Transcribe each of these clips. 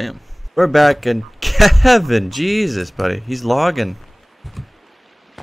Damn. We're back and Kevin, Jesus, buddy. He's logging.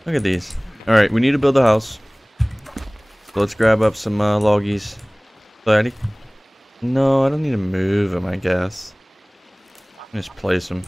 Look at these. Alright, we need to build a house. So let's grab up some uh, loggies. Ready? No, I don't need to move them, I guess. Just place them.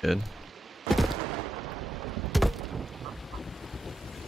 Good.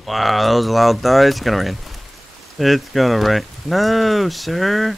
Wow, that was a loud die. It's gonna rain. It's gonna rain. No, sir.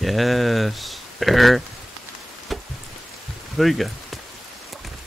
Yes. There you go.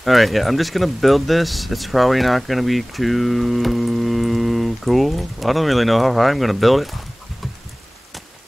Alright, yeah, I'm just gonna build this. It's probably not gonna be too cool. I don't really know how high I'm gonna build it.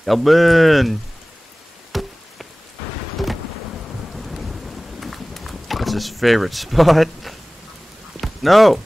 Kelvin! That's his favorite spot. No!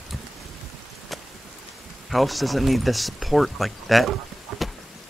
House doesn't need the support like that.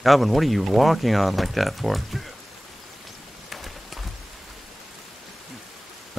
Kelvin, what are you walking on like that for?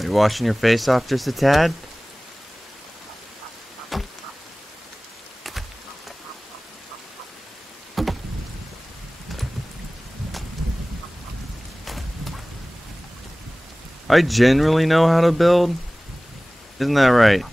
Are you washing your face off just a tad? I generally know how to build. Isn't that right?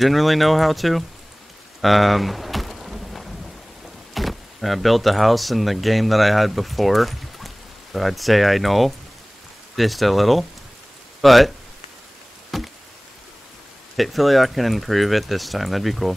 Generally know how to. Um, I built a house in the game that I had before. So I'd say I know. Just a little. But, hopefully I can improve it this time. That'd be cool.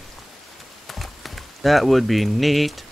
That would be neat.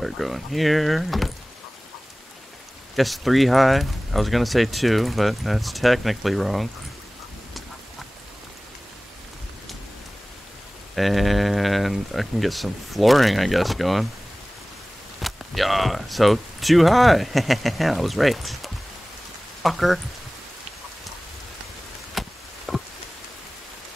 We're going here. Guess three high. I was gonna say two, but that's technically wrong. And I can get some flooring, I guess, going. Yeah, so too high. I was right. Fucker.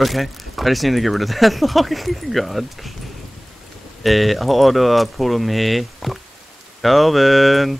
Okay, I just need to get rid of that log. God. Eh, how do I put them here? Kelvin.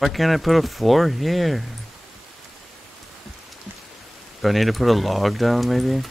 Why can't I put a floor here? Do I need to put a log down maybe?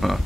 Huh.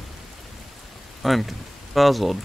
I'm puzzled.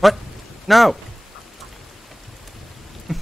What? No!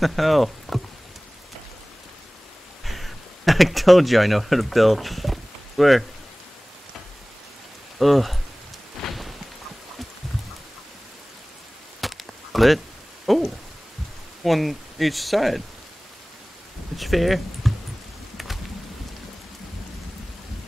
No. I told you I know how to build. Where? Ugh. Lit? Oh. One each side. It's fair.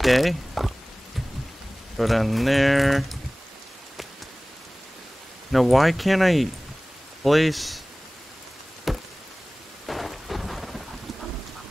Okay. Go down there. Now why can't I place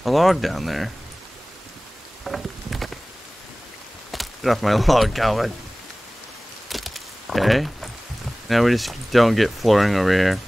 a log down there? Get off my log, Kelvin. Okay. Now we just don't get flooring over here.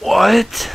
What?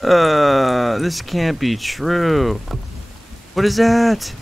Uh, this can't be true. What is that?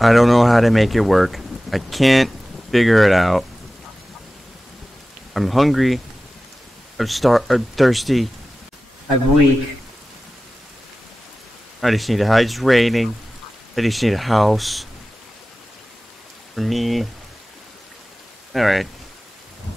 I don't know how to make it work. I can't figure it out. I'm hungry. I'm star. I'm thirsty. I'm weak. I just need a house. It's raining. I just need a house. For me. Alright.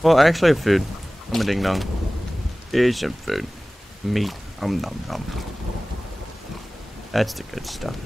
Well, I actually have food. I'm a ding dong. Here's some food. Meat. Um nom nom. That's the good stuff.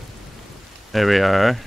There we are.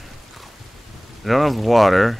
I don't have water.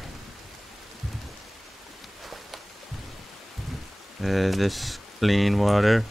Uh, this clean water.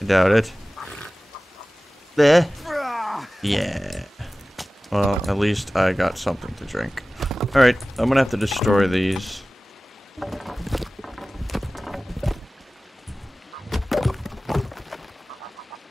I doubt it. There. Yeah. Well, at least I got something to drink. Alright, I'm gonna have to destroy these.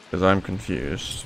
Because I'm confused.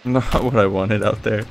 Not what I wanted out there.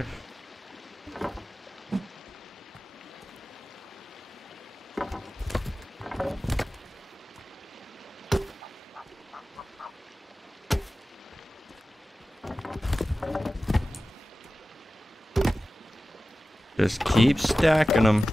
Just keep stacking them.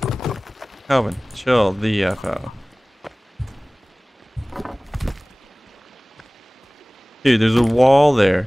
Kelvin, chill the F out. Dude, there's a wall there.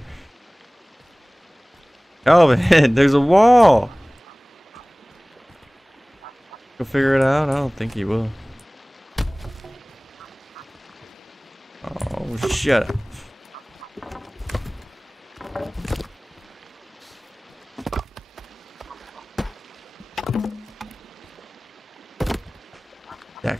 Kelvin, there's a wall. Go figure it out? I don't think he will. Oh, shut up.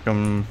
Stack 'em.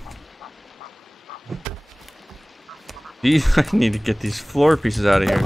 These, I need to get these floor pieces out of here.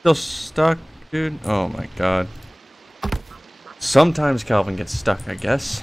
Still stuck, dude? Oh my god. Sometimes Kelvin gets stuck, I guess.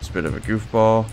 It's a bit of a goofball.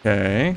Okay.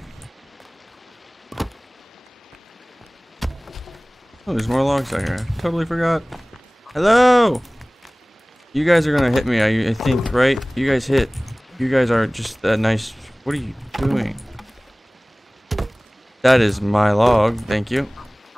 There's more logs out here. Totally forgot. Hello! You guys are gonna hit me, I, I think, right? You guys hit. You guys are just that nice. What are you doing? That is my log, thank you.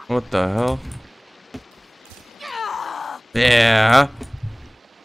What the hell? Yeah.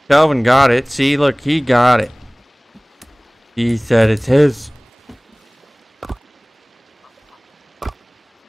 Kelvin got it. See, look, he got it. He said it's his.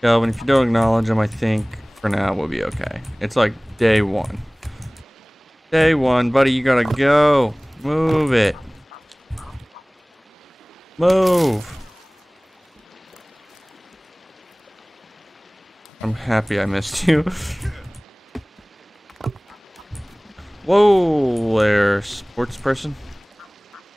Kelvin, if you don't acknowledge him, I think for now we'll be okay. It's like day one. Day one, buddy, you gotta go. Move it. Move. I'm happy I missed you. Whoa there, sports person.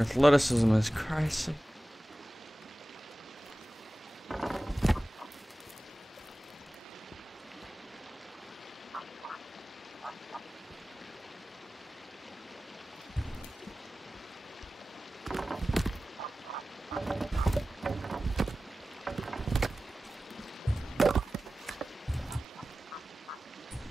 Athleticism is Christ.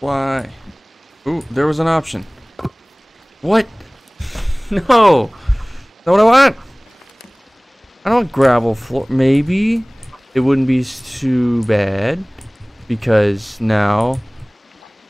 Why? Ooh, there was an option. What? no! Not what I want! I don't want gravel floor. Maybe it wouldn't be too bad because now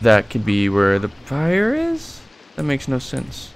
that could be where the fire is? That makes no sense.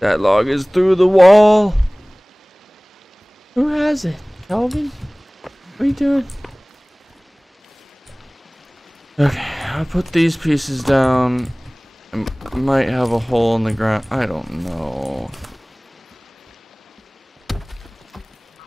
That log is through the wall. Who has it? Kelvin? What are you doing? Okay, I'll put these pieces down. I might have a hole in the ground. I don't know.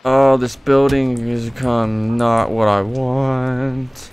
Oh, this building is become not what I want.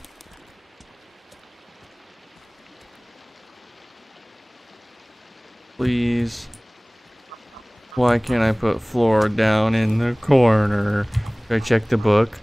Please. Why can't I put floor down in the corner? I check the book?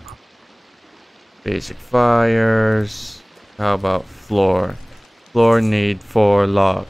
Basic fires. How about floor? Floor need four log.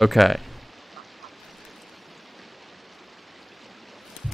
Okay.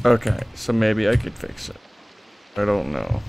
Okay, so maybe I could fix it. I don't know.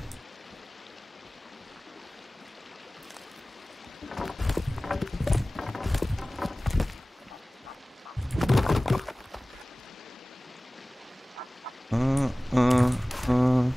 Uh, uh, uh.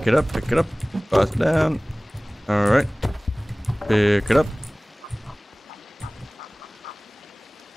Pick it up, pick it up. Pass down. Alright. Pick it up.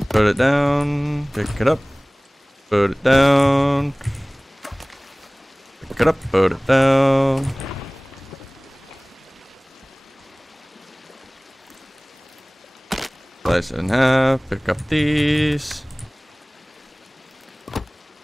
Put it down. Pick it up. Put it down. Pick it up. Put it down. Slice it in half. Pick up these.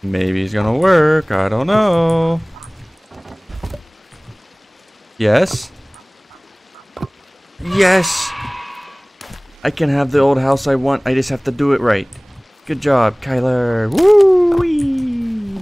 Maybe it's gonna work. I don't know. Yes. Yes. I can have the old house I want. I just have to do it right. Good job, Kyler. Woo! -wee.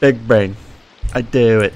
Big brain. I do it.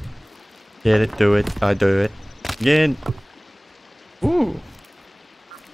Get it, do it, I do it. Again. Ooh.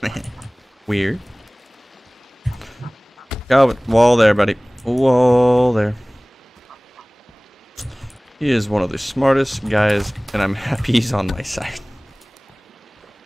Weird. Kelvin, wall there, buddy. Wall there. He is one of the smartest guys, and I'm happy he's on my side.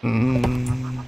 Mm.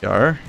Yar.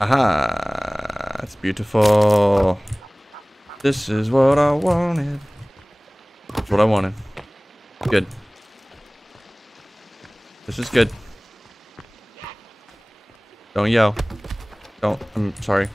Aha! It's beautiful. This is what I wanted. That's what I wanted. Good. This is good. Don't yell. Don't. I'm sorry.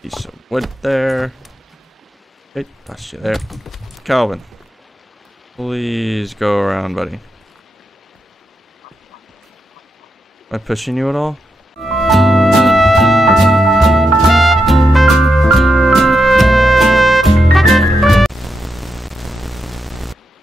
Piece of wood there. Okay, toss you there. Kelvin. Please go around, buddy. Am I pushing you at all?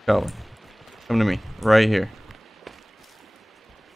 Kelvin. Come to me. Right here.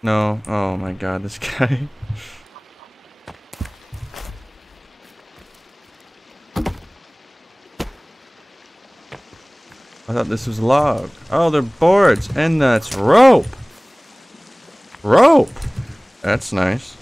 No. Oh my god, this guy. I thought this was log. Oh, they're boards. And that's rope. Rope. That's nice.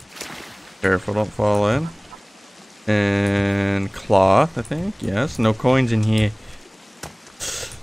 Careful, don't fall in. And cloth, I think. Yes, no coins in here.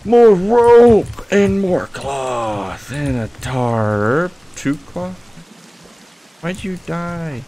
More rope and more cloth and a tarp. Two? Why'd you die?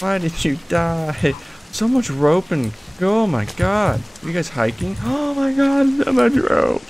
Why did you die? So much rope and oh my god. You guys hiking? Oh my god, so much rope.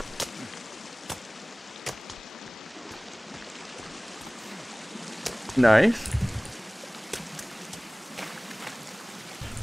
Nice.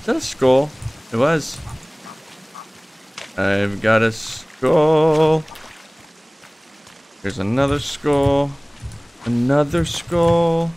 Is that a skull? It was. I've got a skull. There's another skull. Another skull.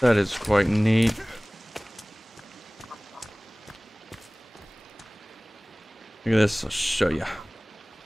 That is quite neat. Look at this. I'll show you.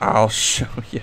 I'll show you.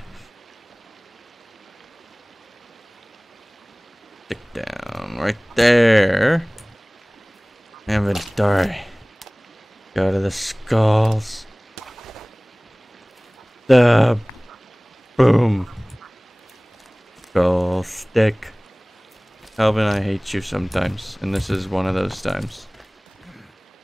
Stick down right there. Inventory. Go to the skulls. The boom. Skull stick. Kelvin, I hate you sometimes, and this is one of those times.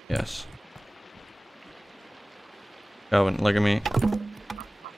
Yes. Kelvin, look at me.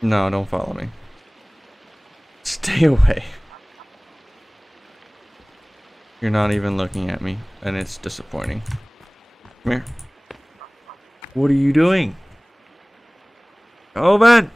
No, don't follow me. Stay away. You're not even looking at me, and it's disappointing. Come here. What are you doing? Kelvin!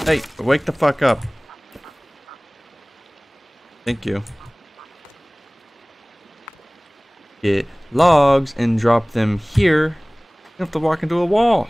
Hey, wake the fuck up. Thank you. Get logs and drop them here. You have to walk into a wall.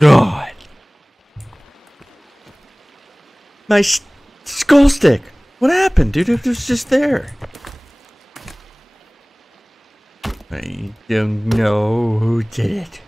God. My skull stick. What happened, dude? It was just there. I don't know who did it.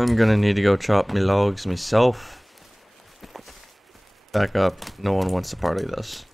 I'm gonna need to go chop me logs myself. Back up. No one wants to party this.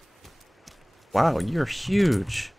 Wow, you're huge.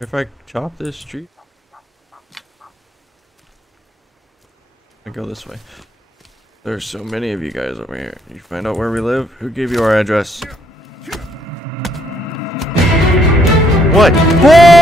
If I chop this tree... I go this way. There's so many of you guys over here. You find out where we live? Who gave you our address? What? Go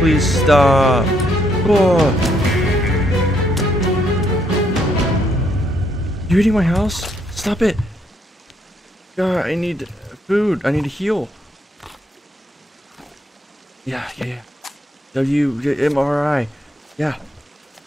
Please stop. Oh. You eating my house? Stop it! God, I need food. I need to heal. Yeah, yeah, yeah. W MRI. Yeah.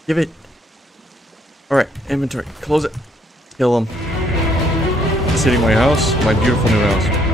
Give it. Alright, inventory. Close it. Kill him. He's hitting my house. My beautiful new house.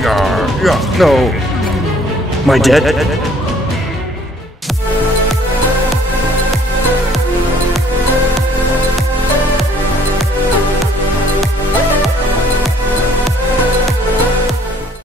Yeah, yeah, no. My dead?